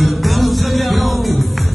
Cântăm să iau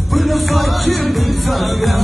Până facem în mea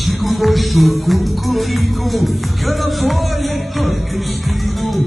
Și cu moșul, cu curicul Că la foie tot câștigul.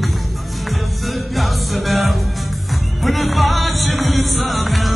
Să beau, să beau Până facem vița mea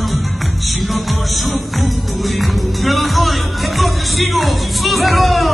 Și cu moșul, cu curicul Că la noi e tot câștigul. Sus, Bravo!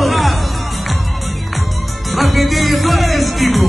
La pedire, fără schimbul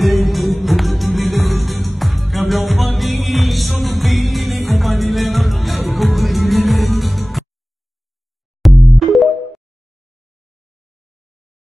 direito, campeão